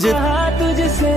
मुझे तुझसे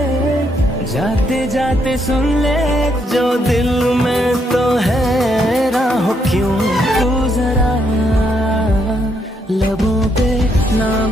जाते जाते सुन ले जो दिल में तो है राह क्यों? तू जरा लबों पे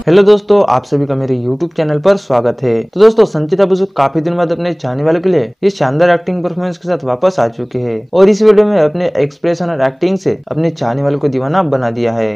हेलो दोस्तों आप सभी का मेरे YouTube चैनल पर स्वागत है। तो दोस्तों संचिता बसु काफ़ी दिन बाद अपने चाहने वालों के लिए ये शानदार एक्टिंग परफॉर्मेंस के साथ वापस आ चुके हैं। और इस वीडियो में अपने एक्सप्रेशन और एक्टिंग से अपने चाहने वालों को दीवाना बना दिया है।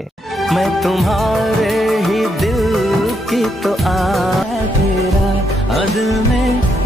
मैं तुम्हारे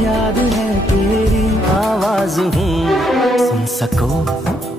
याद है तेरी आवाज़ हूँ। सुन सको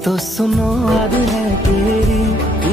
तो सुनो। याद है तेरी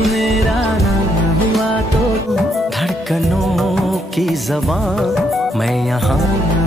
मेरा नाम हुआ तो। धड़कनों की जबान मैं यहाँ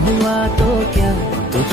हुआ तो क्या? तुझ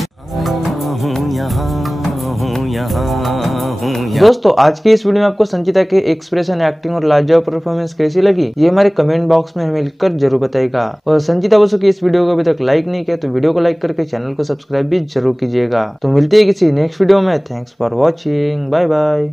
हूँ, यहाँ हूँ, यहाँ। हूँ दोस्तों, आज की इस वीडियो में आपको संचिता के एक्सप्रेशन एक्टिंग और लाजवाब परफॉर्मेंस कैसी लगी, ये हमारे कमेंट बॉक्स में हमें लिखकर ज़रूर बताएगा और संचिता बसु की इस वीडियो को अभी तक लाइक नहीं किया तो वीडियो को लाइक करके चैनल को सब्सक्राइब भी ज़रूर कीजिएगा। तो मिलती है किसी नेक्स्ट वीडियो में। Thanks for watching bye bye